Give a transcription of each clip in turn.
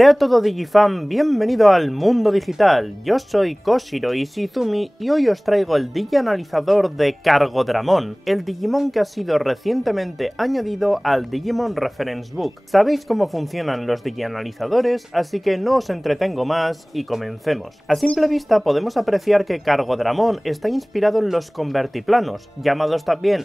Sea todo Digifan, bienvenido al mundo digital. Yo soy Koshiro Ishizumi y hoy os traigo el Digianalizador de Cargodramon, el Digimon que ha sido recientemente añadido al Digimon Reference Book. Sabéis cómo funcionan los Digianalizadores, así que no os entretengo más y comencemos. A simple vista podemos apreciar que Cargodramon está inspirado en los convertiplanos, llamados también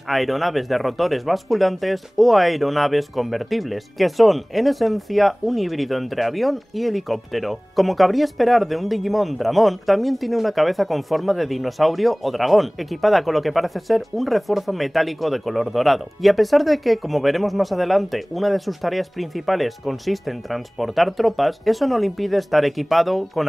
aeronaves de rotores basculantes o aeronaves convertibles, que son en esencia un híbrido entre avión y helicóptero. Como cabría esperar de un Digimon Dramon, también tiene una cabeza con forma de dinosaurio o dragón, equipada con lo que parece ser un refuerzo metálico de color dorado. Y a pesar de que, como veremos más adelante, una de sus tareas principales consiste en transportar tropas, eso no le impide estar equipado con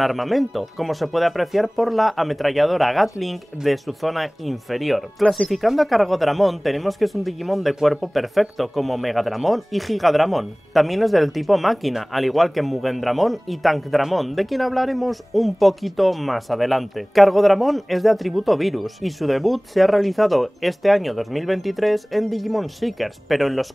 armamento, como se puede apreciar por la ametralladora Gatling de su zona inferior. Clasificando a Cargodramon tenemos que es un Digimon de cuerpo perfecto, como Megadramon y Gigadramon. También es del tipo máquina, al igual que Mugendramon y Tankdramon, de quien hablaremos un poquito más adelante. Cargodramon es de atributo virus, y su debut se ha realizado este año 2023 en Digimon Seekers, pero en los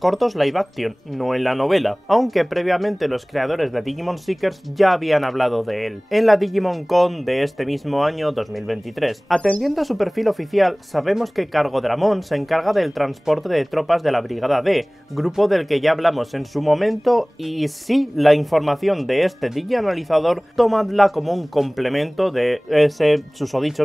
cortos live action, no en la novela, aunque previamente los creadores de Digimon Seekers ya habían hablado de él, en la Digimon Con de este mismo año 2023. Atendiendo a su perfil oficial, sabemos que Cargodramon se encarga del transporte de tropas de la Brigada D, grupo del que ya hablamos en su momento, y sí, la información de este Digianalizador tomadla como un complemento de ese susodicho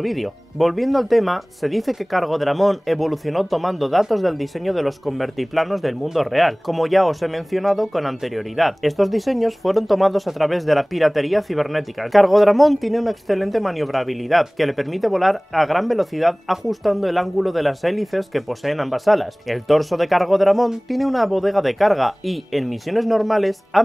vídeo. Volviendo al tema, se dice que Cargodramon evolucionó tomando datos del diseño de los convertiplanos del mundo real, como ya os he mencionado con anterioridad. Estos diseños fueron tomados a través de la piratería cibernética. Cargodramon tiene una excelente maniobrabilidad, que le permite volar a gran velocidad ajustando el ángulo de las hélices que poseen ambas alas. El torso de Cargodramon tiene una bodega de carga y, en misiones normales, a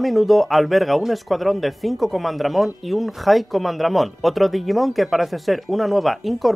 menudo alberga un escuadrón de 5 Comandramon y un High Comandramon, otro Digimon que parece ser una nueva incorporación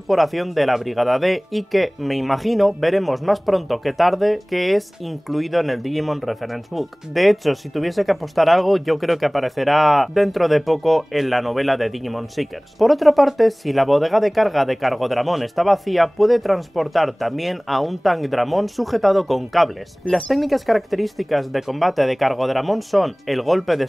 de la Brigada D y que, me imagino, veremos más pronto que tarde que es incluido en el Digimon Reference Book. De hecho, si tuviese que apostar algo, yo creo que aparecerá dentro de poco en la novela de Digimon Seekers. Por otra parte, si la bodega de carga de Cargodramon está vacía, puede transportar también a un Tank Dramon sujetado con cables. Las técnicas características de combate de Cargodramon son el golpe de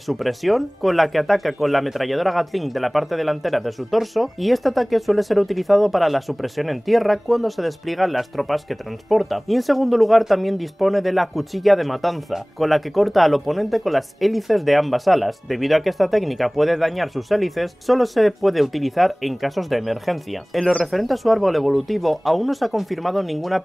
supresión, con la que ataca con la ametralladora Gatling de la parte delantera de su torso, y este ataque suele ser utilizado para la supresión en tierra cuando se despliegan las tropas que transporta. Y en segundo lugar también dispone de la cuchilla de matanza, con la que corta al oponente con las hélices de ambas alas. Debido a que esta técnica puede dañar sus hélices, solo se puede utilizar en casos de emergencia. En lo referente a su árbol evolutivo, aún no se ha confirmado ninguna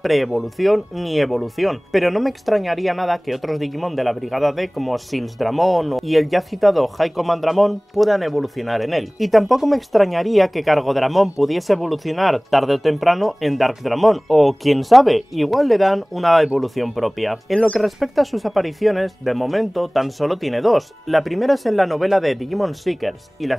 preevolución ni evolución, pero no me extrañaría nada que otros Digimon de la Brigada D como Silsdramon y el ya citado High Commandramon puedan evolucionar en él. Y tampoco me extrañaría que Cargodramon pudiese evolucionar tarde o temprano en Dark Dramon, o quién sabe, igual le dan una evolución propia. En lo que respecta a sus apariciones, de momento tan solo tiene dos. La primera es en la novela de Digimon Seekers, y la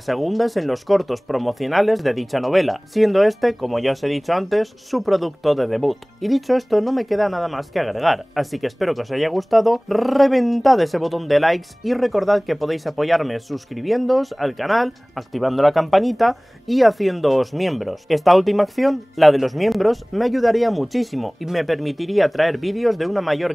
segunda es en los cortos promocionales de dicha novela, siendo este, como ya os he dicho antes, su producto de debut. Y dicho esto, no me queda nada más que agregar, así que espero que os haya gustado, reventad ese botón de likes y recordad que podéis apoyarme suscribiéndoos al canal, activando la campanita y haciéndoos miembros. Esta última acción, la de los miembros, me ayudaría muchísimo y me permitiría traer vídeos de una mayor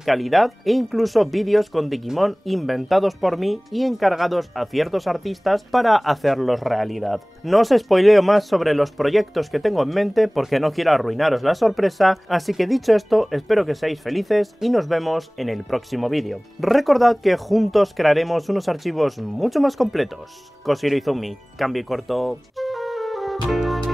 calidad e incluso vídeos con Digimon inventados por mí y encargados a ciertos artistas para hacerlos realidad. No os spoileo más sobre los proyectos que tengo en mente porque no quiero arruinaros la sorpresa, así que dicho esto, espero que seáis felices y nos vemos en el próximo vídeo. Recordad que juntos crearemos unos archivos mucho más completos. Koshiro Izumi, cambio corto.